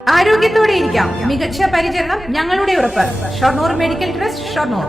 ആരോഗ്യത്തോടെ ഇരിക്കാം. മികച്ച പരിചരണം ഞങ്ങളുടെ ഉറപ്പ്. Shoranur medical trust Shoranur.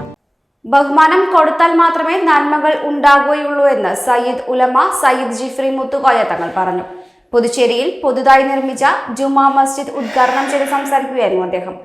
ബഹുമാനം കൊടുത്താൽ മാത്രമേ നന്മകൾ ഉണ്ടാകുകയുള്ളൂ എന്ന് സയ്യിദ് ഉലമ സയ്യിദ് ജിഫ്രി മുത്തുകോയ തങ്ങൾ പറഞ്ഞു. പുതുച്ചേരിയിൽ പുതുതായി നിർമ്മിച്ച ജുമാ മസ്ജിദ് ഉദ്ഘാടനം ചെയ്ത് സംസാരിക്കുകയായിരുന്നു അദ്ദേഹം.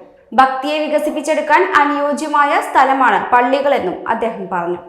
ഭക്തിയെ വികസിപ്പിച്ചെടുക്കാൻ അനുയോജ്യമായ സ്ഥലമാണ് പള്ളികളെന്നും അദ്ദേഹം പറഞ്ഞു.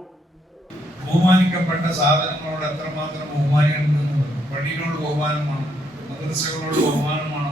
ബഹുമാനിക്കപ്പെട്ട സാധനങ്ങളോട് എത്രമാത്രം ബഹുമാനിക്കണം പള്ളികളോട് ബഹുമാനമാണ് മദ്രസകളോട് ബഹുമാനമാണ്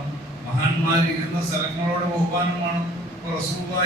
സ്ഥലങ്ങളോട് ബഹുമാനമാണ്. റക്അത്തൊക്കെ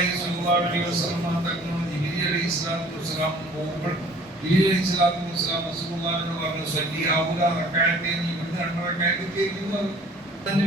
തന്നെ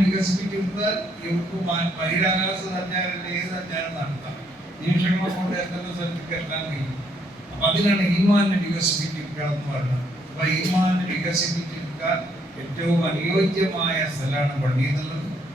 ഏറ്റവും അനുയോജ്യമായ സ്ഥലമാണ് പള്ളി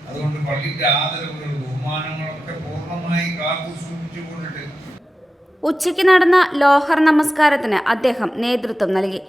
അതുകൊണ്ട് പള്ളിയുടെ ആദരവുകൾ ബഹുമാനങ്ങളൊക്കെ പൂർണമായി കാത്തു സൂക്ഷിച്ചുകൊണ്ടിട്ട് ഉച്ചയ്ക്ക് നടന്ന ലോഹർ നമസ്കാരത്തിന് അദ്ദേഹം നേതൃത്വം നൽകി.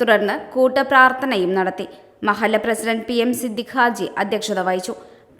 തുടർന്ന് കൂട്ടപ്രാർത്ഥനയും നടത്തി. മഹല്ല president P M Siddique Haji അധ്യക്ഷത വഹിച്ചു.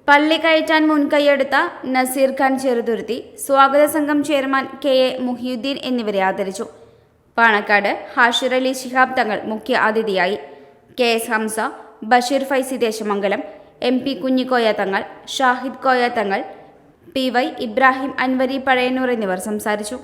പള്ളി കയറ്റാൻ മുൻകൈയെടുത്ത നസീർ ഖാൻ ചെറുതുരുത്തി സ്വാഗത സംഘം ചെയർമാൻ കെ എ മുഹിയുദ്ദീൻ എന്നിവരെ ആദരിച്ചു. പാണക്കാട് ഹാഷിർ അലി ശിഹാബ് തങ്ങൾ മുഖ്യ അതിഥിയായി. K S Hamsa Basheer Faizy Desamangalam M P Kunhikoya Thangal Shahid Koya Thangal P Y Ibrahim Anvari Pazhayannur എന്നിവർ സംസാരിച്ചു.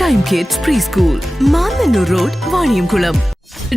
Time kids pre school Mannanur road Vaniyamkulam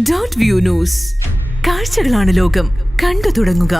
dot view news കാഴ്ചകളാണ് ലോകം. കണ്ടു തുടങ്ങുക.